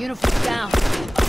Uniform down.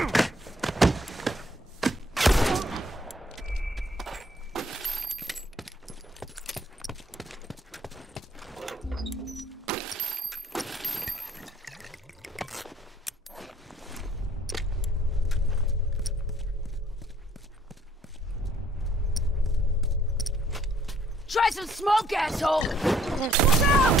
Try some smoke, asshole! Look out!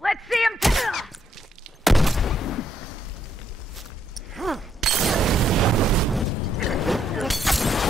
Let's see him!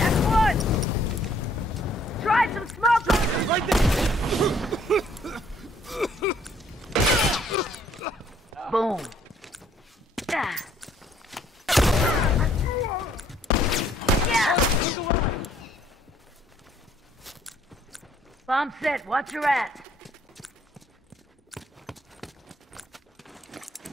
That's one! Try some smoke! Like Boom. Bomb set, watch your ass.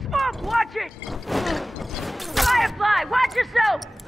Smoke, watch it! Firefly, watch yourself!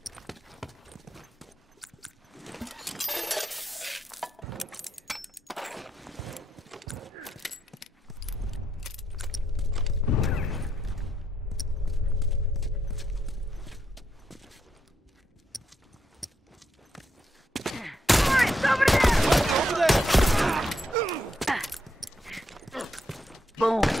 Boom.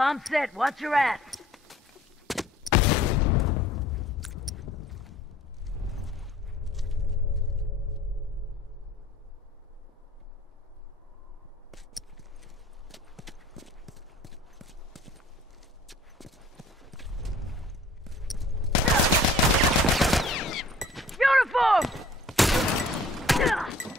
Bomb set, watch your ass.